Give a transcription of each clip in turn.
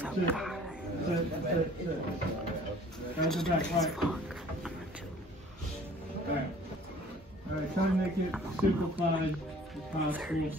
Guys are back, right. Alright. Try to make it simplified as possible.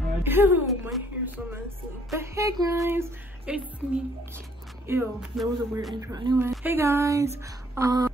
Alright. Ew, my hair's so messy. But hey guys, it's me. Ew, that was a weird intro. Anyway, hey guys, um,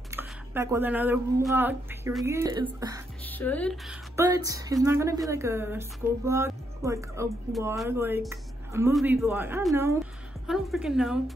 back with another vlog. Period is should, but it's not gonna be like a school vlog, like a vlog, like a movie vlog. I don't know. I don't freaking know.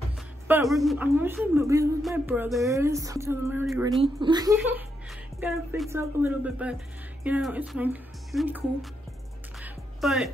But I'm watching movies with my brothers. Them I'm already ready. Gotta fix up a little bit, but you know it's fine. It's cool. But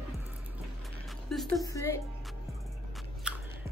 this the fit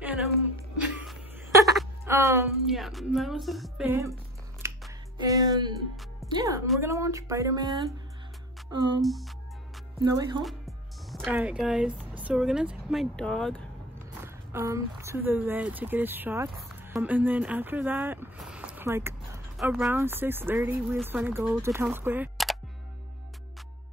and um um yeah that was the fit and yeah we're gonna watch spider-man um no way home all right guys so we're gonna take my dog um to the vet to get his shots. Um and then after that like around 6 30 we just want to go to town square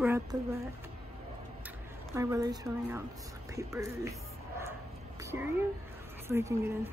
We're at the vet. My brother's filling out papers, period, so he can get in.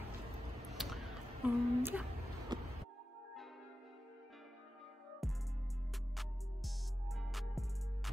Um, yeah.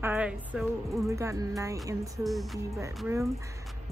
Alright, so when we got night into the vet room.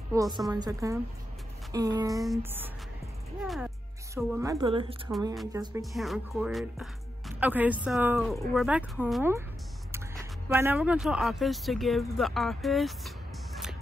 Well, someone took him. And yeah. So what my brother has told me, I guess we can't record. Okay, so we're back home right now we're going to the office to give the office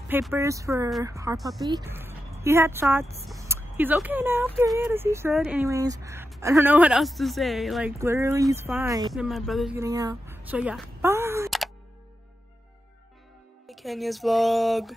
papers for our puppy. He had shots. He's okay now period as he said. Anyways i don't know what else to say. Like literally he's fine. Then my brother's getting out. So yeah. Bye. Keniia's vlog.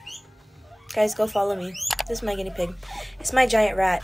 Guys go follow me. This is my guinea pig. It's my giant rat.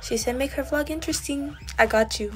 She said make her vlog interesting. I got you.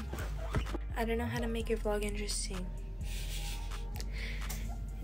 I don't know how to make your vlog interesting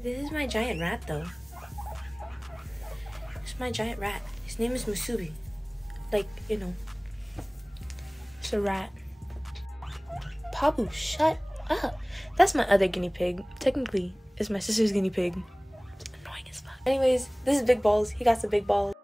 this is my giant rat, though. It's my giant rat. His name is Musubi. Like, you know. It's a rat. Pabu, shut up. That's my other guinea pig. Technically, it's my sister's guinea pig. It's annoying as fuck. Anyways, this is Big Balls. He got some big balls.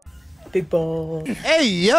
Big balls. Hey, yo!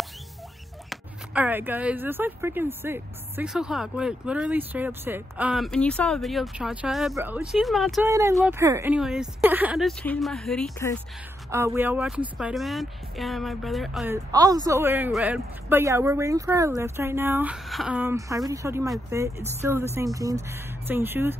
All right guys it's like freaking six six o'clock like literally straight up 6. um and you saw a video of cha cha bro. She's my twin i love her. Anyways i just changed my hoodie because uh we are watching spider-man and my brother is also wearing red. But yeah we're waiting for our lift right now. Um i already showed you my fit it's still the same jeans same shoes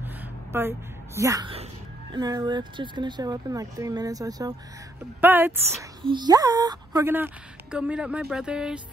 but yeah. And our lift is gonna show up in like three minutes or so. But yeah we're gonna go meet up my brothers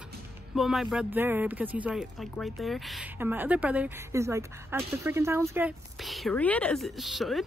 well my brother because he's right like right there and my other brother is like at the freaking town square period as it should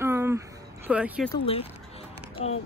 um but here's the link um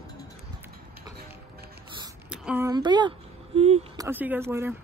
um but yeah mm, i'll see you guys later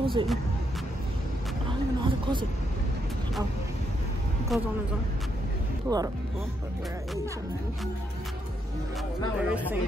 close it. I don't even know how to close it. Goes on its own. A lot of well, but at H&M. Embarrassing.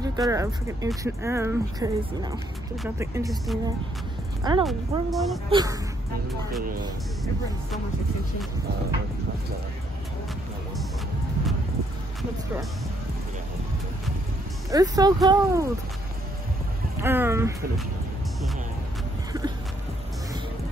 Just go to a freaking H&M because, you know, there's nothing interesting there. I don't know, where we're going? it brings so much attention. Let's go. It's so cold. Um,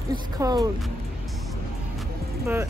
it's cold but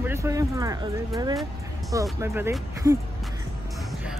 we're just waiting for my other brother. Well, my brother.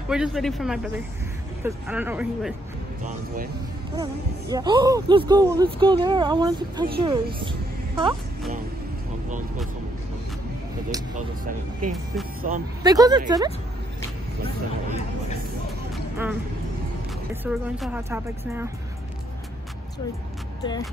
we're just waiting for my brother because I don't know where he went. on his way. I don't know. Yeah. Oh, let's go. Let's go there. I want to take pictures. Huh? No, let's go somewhere. They close at seven. Okay, this is on. They close at seven. Like seven or eight. Um. Okay, so we're going to Hot Topics now. It's right there.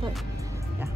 But yeah.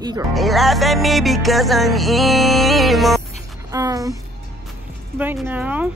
Eager. They laugh at me because I'm emo. Um, right now,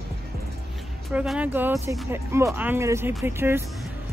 we're gonna go take, well, I'm gonna take pictures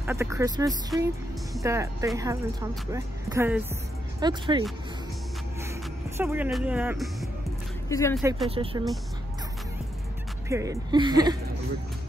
at the Christmas tree that they have in Times Square because it looks pretty. So we're gonna do that. He's gonna take pictures for me. Period.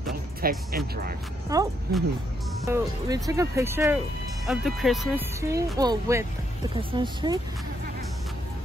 Don't text and drive. oh. So we took a picture of the Christmas tree, well, with the Christmas tree.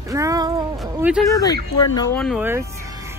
Now, we took it like where no one was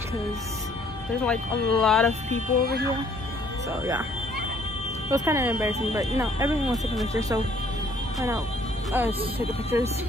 because there's like a lot of people over here. So yeah, it was kind of embarrassing, but you know, everyone wants to take a picture, so why not us take the pictures.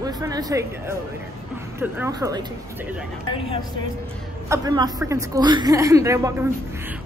We're gonna take the elevator because I don't feel like taking stairs right now. I already have stairs up in my freaking school and they're walking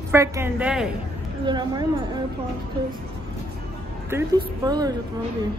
freaking day. And then I'm wearing my AirPods because there's these spoilers of the movie.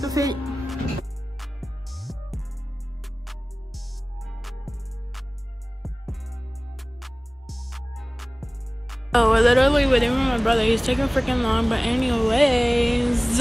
The fit. Oh, we're literally waiting for my brother. He's taking freaking long, but anyways.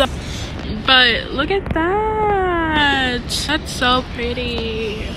But look at that. That's so pretty.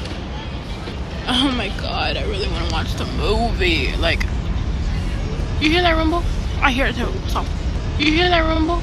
Oh my god, I really want to watch the movie. Like, you hear that rumble? I hear it too. Stop. You hear that rumble?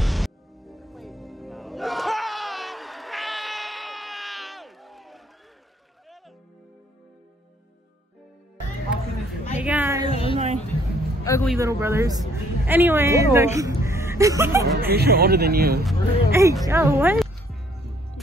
Hey guys, ugly little brothers. Anyway, Pretty sure older than you. hey Joe, what?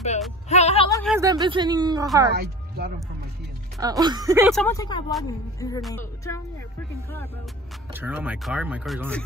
Bro, how, how long has that been sitting in your heart? I got them from my kid. Oh, someone take my vlogging username. Oh, turn on your freaking car, bro. Turn on my car. My car's on.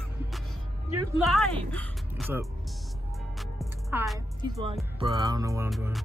You're lying. What's up? Hi, he's vlogging. Bro, I don't know what I'm doing.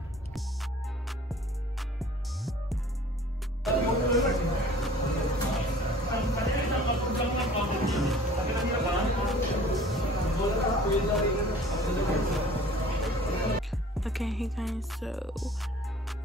Okay, hey guys, so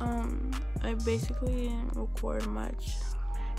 um I basically didn't record much.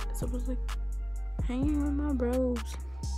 Cause I was like hanging with my bros.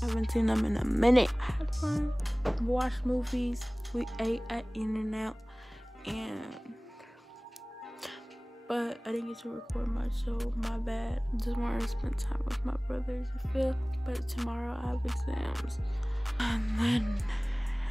I haven't seen them in a minute. I had fun, watched movies, we ate at In-N-Out and but I didn't get to record much, so my bad. Just wanted to spend time with my brothers, I feel. But tomorrow I have exams. And then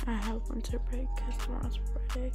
I have winter break because tomorrow's Friday.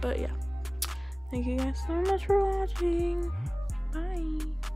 But yeah. Thank you guys so much for watching. Bye.